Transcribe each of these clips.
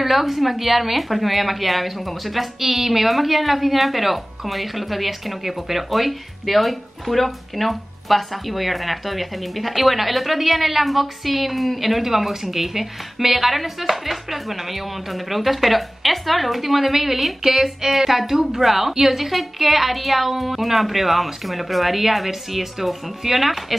el vlog sin maquillarme Porque me voy a maquillar ahora mismo con vosotras Y me iba a maquillar en la oficina, pero como dije el otro día es que no quepo Pero hoy, de hoy, juro que no pasa y voy a ordenar todo, voy a hacer limpieza. Y bueno, el otro día en el unboxing, en el último unboxing que hice me llegaron estos tres, pero bueno, me llegó un montón de productos pero esto, lo último de Maybelline que es el Tattoo Brow y os dije que haría una prueba, vamos, que me lo probaría a ver si esto funciona. Eh,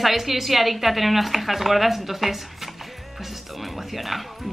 sabéis que yo soy adicta a tener unas cejas gordas, entonces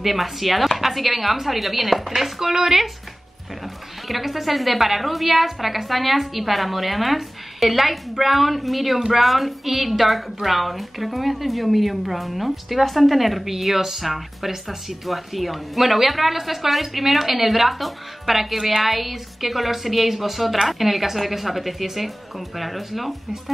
demasiado. Así que venga, vamos a abrirlo, vienen tres colores. Perdón. Creo que este es el de para rubias, para castañas y para morenas. Light brown, medium brown y dark brown. Creo que voy a hacer yo medium brown, ¿no? Estoy bastante nerviosa por esta situación. Bueno, voy a probar los tres colores primero en el brazo Para que veáis qué color seríais vosotras. En el caso de que os apeteciese comprároslo Me está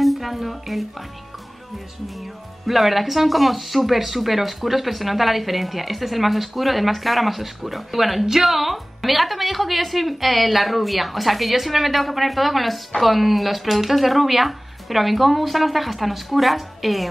entrando el pánico. Dios mío la verdad que son como súper, súper oscuros, pero se nota la diferencia. Este es el más oscuro, el más claro más oscuro. Y bueno, yo... Mi gato me dijo que yo soy eh, la rubia. O sea, que yo siempre me tengo que poner todo con los, con los productos de rubia. Pero a mí como me gustan las cejas tan oscuras... Eh,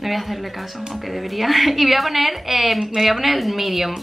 no voy a hacerle caso, aunque debería. y voy a poner... Eh, me voy a poner el medium.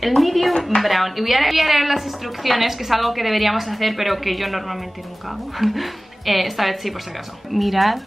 El medium brown. Y voy a, leer las instrucciones, que es algo que deberíamos hacer, pero que yo normalmente nunca hago. esta vez sí, por si acaso. Mirad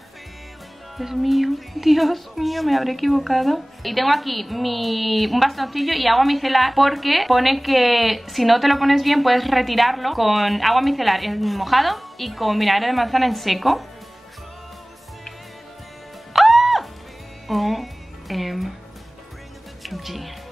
Dios mío, Dios mío, me habré equivocado Y tengo aquí mi, un bastoncillo y agua micelar Porque pone que si no te lo pones bien puedes retirarlo Con agua micelar en mojado y con vinagre de manzana en seco ¡Ah! OMG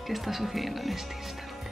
¿Qué está sucediendo en este instante?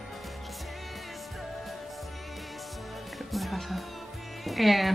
¿Qué me pasa? Eh,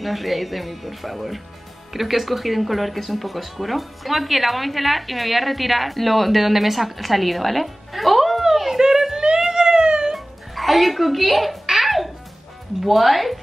no os riáis de mí, por favor Creo que he escogido un color que es un poco oscuro. Tengo aquí el agua micelar y me voy a retirar lo de donde me he salido, ¿vale? ¡Oh! ¡Eres negra! ¿Are you cooking? What?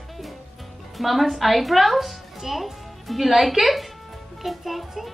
Mama's eyebrows? Yes. You like it? You can touch it?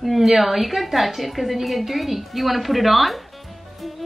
No, you can't touch it because then you get dirty. You want to put it on?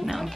No.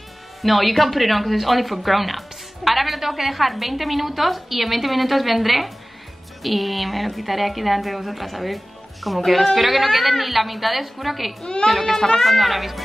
No, you can't put it on because it's only for grown-ups. Ahora me lo tengo que dejar 20 minutos y en 20 minutos vendré y me lo quitaré aquí delante de vosotras a ver como que espero que no quede ni la mitad de oscuro que, lo que está pasando ahora mismo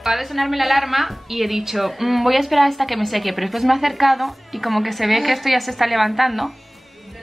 Acaba de sonarme la alarma y he dicho mm, voy a esperar hasta que me seque pero después me he acercado y como que se ve que esto ya se está levantando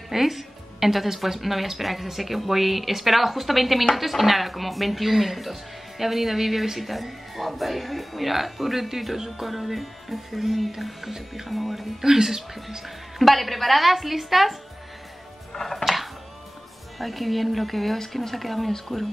¿veis? entonces pues no voy a esperar a que se seque voy he esperado justo 20 minutos y nada, como 21 minutos ha venido Vivi a visitar. Oh, baby. Mira, pobrecito su cara de enfermita. Con su pijama gordito y sus pelos. Vale, ¿preparadas? ¿Listas? Ya. Ay, qué bien. Lo que veo es que no se ha quedado muy oscuro.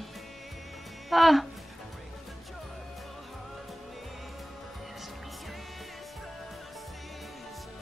Ah. Dios.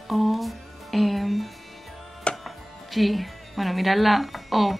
O, G. Bueno, miradla. O.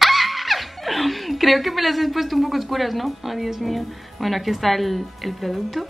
Creo que me las he puesto un poco oscuras, ¿no? Oh, Dios mío. Bueno, aquí está el, producto.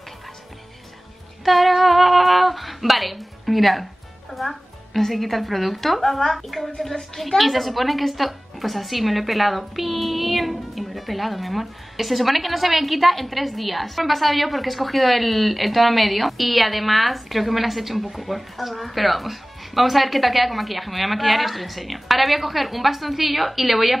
¿Qué pasa, princesa? ¡Tara! Vale, mirad. Papá. No se quita el producto. Papá, ¿y cómo te los quitas? Y se supone que esto, pues así, me lo he pelado. ¡Pin! Y me lo he pelado, mi amor. Se supone que no se me quita en tres días. Me he pasado yo porque he escogido el, el tono medio. Y además, creo que me las he hecho un poco cortas. Pero vamos. Vamos a ver qué tal queda con maquillaje, me voy a maquillar y os lo enseño Ahora voy a coger un bastoncillo y le voy a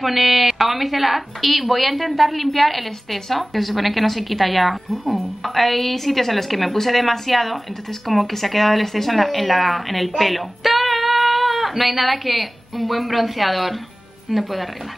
poner agua micelar Y voy a intentar limpiar el exceso Que se supone que no se quita ya uh. Hay sitios en los que me puse demasiado Entonces como que se ha quedado el exceso en, la, en, el pelo No hay nada que un buen bronceador no pueda arreglar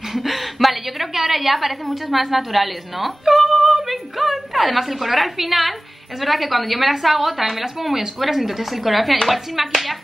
Vale, yo creo que ahora ya parecen muchos más naturales, ¿no? ¡Oh, me encanta! Además el color al final es verdad que cuando yo me las hago también me las pongo muy oscuras, entonces el color al final, igual sin maquillaje,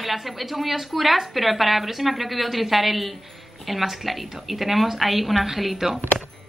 me las he hecho muy oscuras, pero para la próxima creo que voy a utilizar el, más clarito. Y tenemos ahí un angelito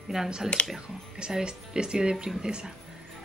mirándose al espejo, que se ha vestido de princesa.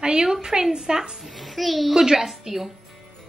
Are you a princess? Sí. Who dressed you?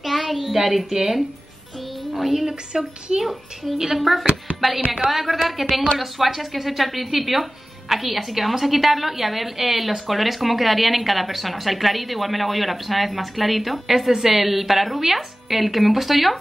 Daddy. Daddy did? Sí. Oh, you look so cute. You look perfect. Vale, y me acabo de acordar que tengo los swatches que os he hecho al principio aquí, así que vamos a quitarlo y a ver eh, los colores cómo quedarían en cada persona O sea, el clarito igual me lo hago yo la persona vez más clarito Este es el para rubias, el que me he puesto yo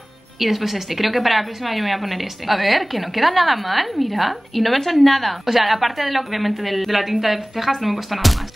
y después este, creo que para la próxima yo me voy a poner este A ver, que no queda nada mal, mirad Y no me he hecho nada O sea, aparte de lo obviamente de la tinta de cejas no me he puesto nada más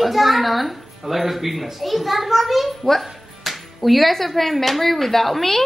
What's going on? I like her speediness. Are you done, mommy? What? Well, you guys are playing memory without me?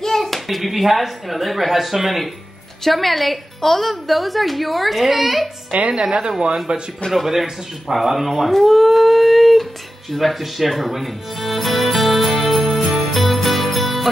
Yes. Vivi has and Allegra has so many. Show me, Ale. All of those are yours, cakes? And, and another one, but she put it over there in sister's pile. I don't know why. What? She'd like to share her winnings.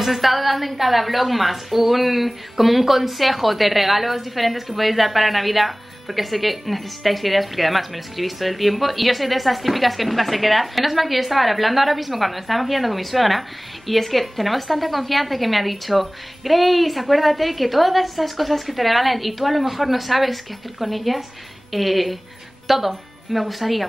Os he estado dando en cada vlog más un, como un consejo de regalos diferentes que podéis dar para Navidad porque sé que necesitáis ideas porque además me lo escribís todo el tiempo y yo soy de esas típicas que nunca sé quedar. Menos mal que yo estaba hablando ahora mismo cuando me estaba maquillando con mi suegra y es que tenemos tanta confianza que me ha dicho Grace, acuérdate que todas esas cosas que te regalan y tú a lo mejor no sabes qué hacer con ellas, eh, todo, me gustaría,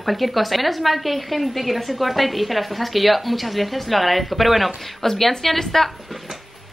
cualquier cosa. Menos mal que hay gente que no se corta y te dice las cosas que yo muchas veces lo agradezco. Pero bueno, os voy a enseñar esta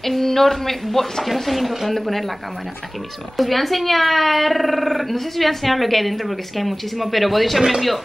enorme bolsa que no sé ni dónde poner la cámara Aquí mismo. Os voy a enseñar... No sé si voy a enseñar lo que hay dentro porque es que hay muchísimo Pero Body Shop me envió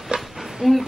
un,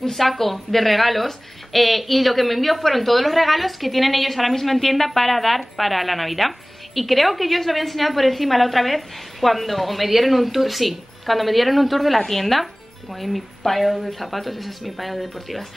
un saco de regalos eh, Y lo que me envió fueron todos los regalos que tienen ellos ahora mismo en tienda para dar para la Navidad. Y creo que yo os lo había enseñado por encima la otra vez Cuando me dieron un tour, sí, cuando me dieron un tour de la tienda Tengo ahí mi pile de zapatos, esa es mi pile de deportivas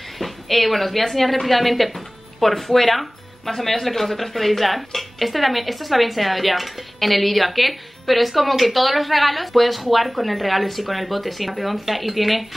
eh, Bueno, os voy a enseñar rápidamente por fuera más o menos lo que vosotros podéis dar. Este también, esto os lo había enseñado ya en el vídeo aquel Pero es como que todos los regalos puedes jugar con el regalo, sí, con el bote, sí, la pedonza Y tiene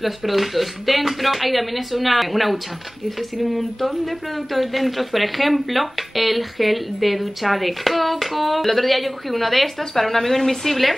los productos dentro. Ahí también es una, una hucha. Y después tiene un montón de productos dentro. Por ejemplo, el gel de ducha de coco. El otro día yo cogí uno de estos para un amigo invisible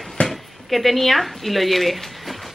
que tenía y lo llevé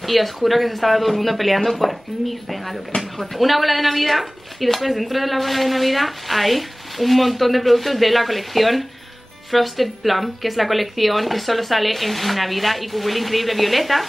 y os juro que se estaba todo el mundo peleando por mi regalo, que es mejor. Una bola de Navidad y después dentro de la bola de Navidad hay un montón de productos de la colección Frosted Plum, que es la colección que solo sale en Navidad y que huele increíble violeta.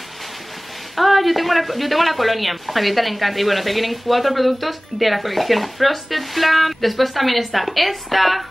Ah, yo tengo, la, yo tengo la colonia. A Violeta le encanta. Y bueno, te vienen cuatro productos de la colección Frosted Plum. Después también está esta,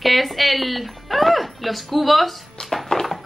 que es el... Ah, los cubos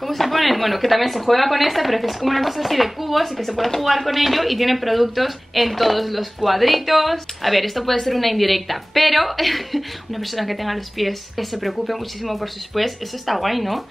¿Cómo se ponen? Bueno, que también se juega con esta, pero que es como una cosa así de cubos y que se puede jugar con ello y tiene productos en todos los cuadritos. A ver, esto puede ser una indirecta, pero una persona que tenga los pies que se preocupe muchísimo por sus pies, eso está guay, ¿no?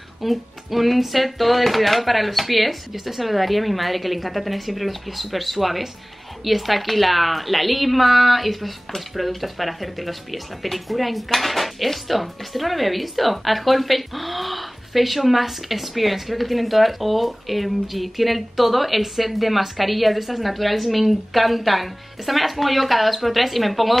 Un, set todo de cuidado para los pies. Yo esto se lo daría a mi madre, que le encanta tener siempre los pies súper suaves y está aquí la, lima y después pues productos para hacerte los pies la pedicura en casa esto, esto no lo había visto At Home ¡Oh! Facial Mask Experience, creo que tienen todas OMG, tienen todo el set de mascarillas de estas naturales, me encantan. Esta me las pongo yo cada 2x3 y me pongo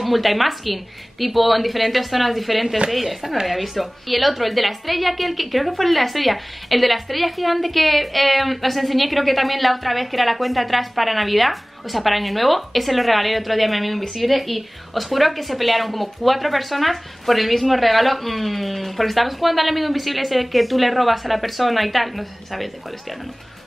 multimasking, tipo en diferentes zonas diferentes de ella, esta no la había visto. Y el otro, el de la estrella, que, el que creo que fue el de la estrella, el de la estrella gigante que eh, os enseñé creo que también la otra vez que era la cuenta atrás para Navidad o sea, para Año Nuevo, ese lo regalé el otro día a mi amigo invisible y os juro que se pelearon como cuatro personas por el mismo regalo, mmm, porque estábamos jugando al amigo invisible que le robas a la persona y tal, no sé si sabéis de cuál estoy hablando,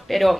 pero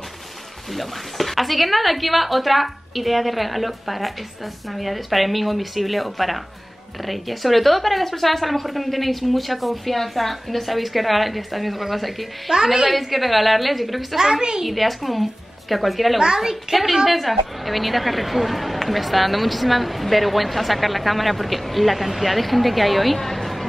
lo más. Así que nada, aquí va otra idea de regalo para estas navidades, para el amigo invisible o para Reyes, sobre todo para las personas a lo mejor que no tenéis mucha confianza y no sabéis qué regalar, ya están viendo cosas aquí, y no sabéis qué regalarles, yo creo que estas son ideas como que a cualquiera le gusta. ¡Qué princesa! He venido a Carrefour y me está dando muchísima vergüenza sacar la cámara porque la cantidad de gente que hay hoy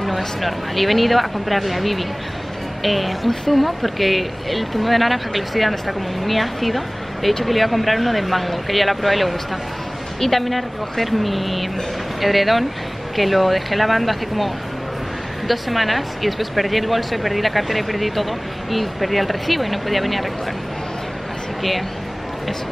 no es normal. Y he venido a comprarle a Vivi eh, un zumo porque el zumo de naranja que le estoy dando está como muy ácido. Le he dicho que le iba a comprar uno de mango, que ya la prueba y le gusta. Y también a recoger mi edredón, que lo dejé lavando hace como dos semanas y después perdí el bolso y perdí la cartera y perdí todo y perdí el recibo y no podía venir a recoger que eso,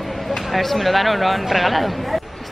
a ver si me lo dan o lo han regalado.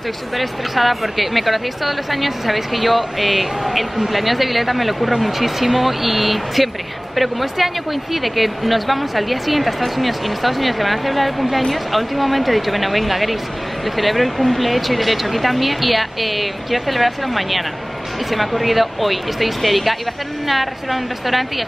Estoy súper estresada porque me conocéis todos los años y sabéis que yo eh, el cumpleaños de Violeta me lo curro muchísimo y siempre. Pero como este año coincide que nos vamos al día siguiente a Estados Unidos y en Estados Unidos le van a celebrar el cumpleaños, a último momento he dicho, bueno, venga, Grace, le celebro el cumple hecho y derecho aquí también y eh, quiero celebrárselo mañana y se me ha ocurrido hoy, estoy histérica. Iba a hacer una reserva en un restaurante y al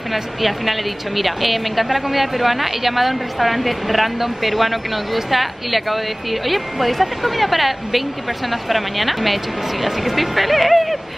final, y he dicho, mira, eh, me encanta la comida peruana he llamado a un restaurante random peruano que nos gusta y le acabo de decir, oye, ¿podéis hacer comida para 20 personas para mañana? Y me ha dicho que sí, así que estoy feliz.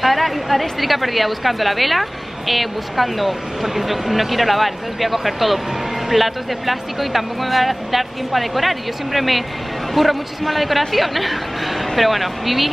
Ahora, ahora histérica perdida buscando la vela eh, buscando, porque no quiero lavar, entonces voy a coger todo platos de plástico y tampoco me va a dar tiempo a decorar. Y yo siempre me curro muchísimo la decoración. Pero bueno, Vivi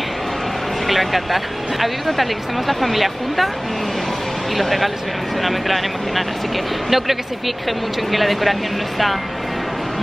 que le va a encantar. A Vivi con tal de que estemos la familia junta mmm, y los regalos obviamente seguramente la van a emocionar, así que no creo que se fije mucho en que la decoración no está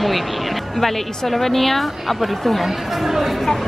muy bien. Vale, y solo venía a por el zumo.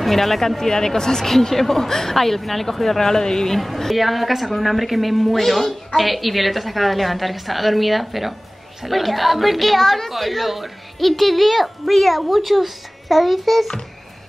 Mira la cantidad de cosas que llevo. Ay, al final he cogido el regalo de Vivi. He llegado a casa con un hambre que me muero. eh, y Violeta se acaba de levantar, que estaba dormida, pero se ha Porque, levantado. ahora tengo- calor. Y tenía, mira, muchos raíces.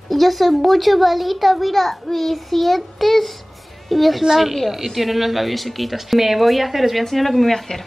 Y yo soy mucho malita, mira, mis dientes y mis labios. Sí, y tienen los labios sequitos. Me voy a hacer, os voy a enseñar lo que me voy a hacer.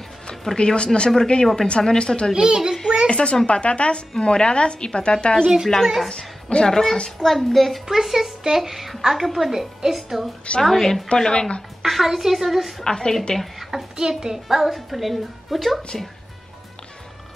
Porque llevo, no sé por qué, llevo pensando en esto todo el Y tiempo. después- Estas son patatas moradas y patatas Y después- blancas. O sea, después, rojas. Cuando después este, hay que poner esto. Sí, muy bien. Ponlo, venga. Ajá, sí, eso es Aceite. Aceite. Vamos a ponerlo. ¿Mucho? Sí.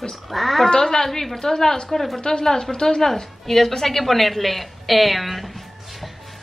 Pues Wow. por todos lados, Vivi, por todos lados, corre, por todos lados, por todos lados. Y después hay que ponerle em,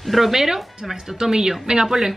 romero, se llama esto, tomillo. Venga, ponle.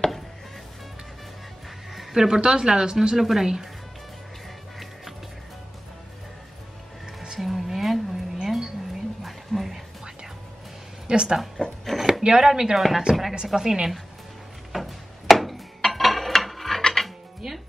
Pero por todos lados, no solo por ahí. Sí, muy bien, muy bien, muy bien. Vale, muy bien. Bueno, ya. Ya está. Y ahora al microondas para que se cocinen. Muy bien.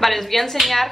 Vale, os voy a enseñar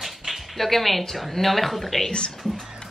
lo que me he hecho. No me juzguéis.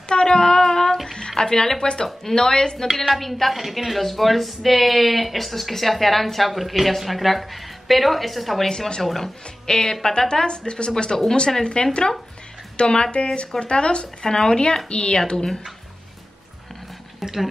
¡Tarán! Al final he puesto, no es, no tiene la pintaza que tienen los bols de estos que se hace arancha, porque ella es una crack, pero esto está buenísimo seguro. Eh, patatas, después he puesto hummus en el centro, tomates cortados, zanahoria y atún.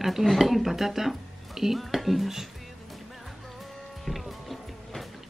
Atún con patata y hummus.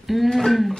Mm.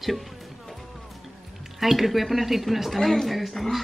Sí. Ay, creo que voy a poner aceitunas también, ya que estamos.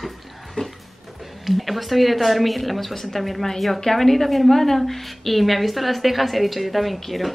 He puesto Violeta a dormir, la hemos puesto entre mi hermana y yo, que ha venido mi hermana. Y me ha visto las cejas y ha dicho, yo también quiero.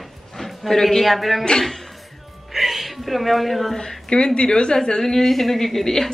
Pero quería, pero me, Pero me ha obligado. Qué mentirosa, se has venido diciendo que querías.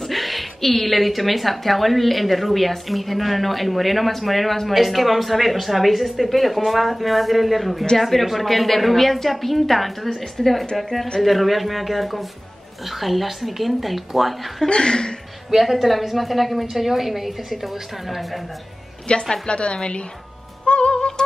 Y le he dicho, Mesa, te hago el, el de rubias. Y me dice, no, no, no, el moreno más moreno más moreno. Es que vamos a ver, o sea, ¿veis este pelo? ¿Cómo va- me va a hacer el de rubias? Ya, Si pero porque el de morena. rubias ya pinta. Entonces este te, va- te va a quedar así. El de rubias me va a quedar con... Ojalá se me queden tal cual. Voy a hacerte la misma cena que me he hecho yo y me dices si te gusta o no. Me va a encantar. Ya está el plato de Meli.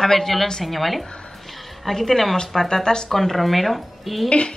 A ver, yo lo enseño, ¿vale? Aquí tenemos patatas con romero y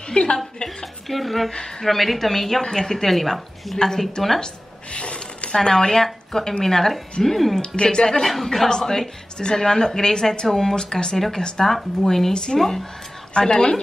Qué horror. romero y tomillo y aceite de oliva. Aceitunas, zanahoria en vinagre. Mm, Grace te ha- No, estoy, estoy salivando. Grace ha hecho hummus casero que está buenísimo. Atún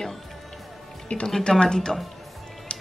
Y y tomatito.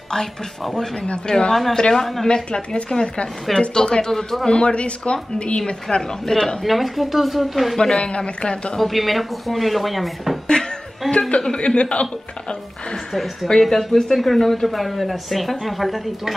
Ay, por favor. Venga, prueba, ganas, prueba, mezcla, tienes que mezclar. Pero Tienes todo, todo, todo, Un mordisco y mezclarlo. de Pero todo. no mezclo todo, todo, todo. Bueno, venga, mezcla todo. O primero cojo uno y luego ya mezclo. Estás riendo agotado. Estoy, estoy Oye, ¿te has puesto el cronómetro para lo de las Sí, cejas? me falta aceituna.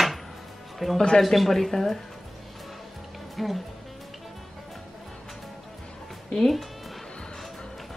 Pero un O sea, el temporizador. sí. ¿Y?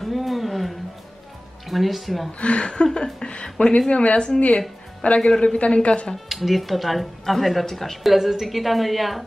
Mm. Mm. Buenísimo. Buenísimo, me das un 10 para que lo repitan en casa. 10 total. Hacedlo, chicas. Las estoy quitando ya.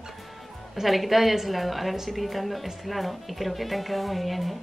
O sea, le he quitado ya ese lado, ahora le estoy quitando este lado y creo que te han quedado muy bien, ¿eh?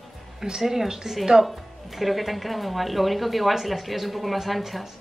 ¿En serio? Estoy Sí. top. Creo que te han quedado muy igual. Lo único que igual si las quieres un poco más anchas,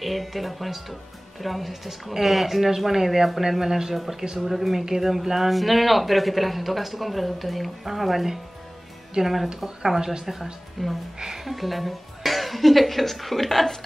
eh, te las pones tú. Pero vamos, esto es como... Eh, no es buena idea ponérmelas yo porque seguro que me quedo en plan... No, no, no, pero que te las retocas tú con producto, digo. Ah, vale. Yo no me retoco jamás las cejas. No, claro. Mira qué oscuras.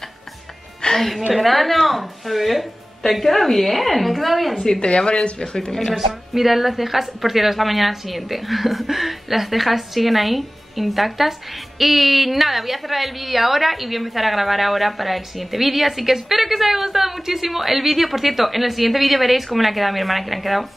¡Ay, mi grano! A ver, te han quedado bien. ¿Me queda bien? Sí, te voy a poner el espejo y te miras. Mirad las cejas, por cierto, es la mañana siguiente. las cejas siguen ahí, intactas. Y nada, voy a cerrar el vídeo ahora y voy a empezar a grabar ahora para el siguiente vídeo. Así que espero que os haya gustado muchísimo el vídeo. Por cierto, en el siguiente vídeo veréis cómo le ha quedado a mi hermana, que le han quedado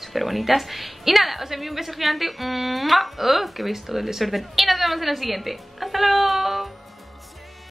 súper bonitas. Y nada, os envío un beso gigante. Oh, que veis todo el desorden. Y nos vemos en el siguiente. ¡Hasta luego!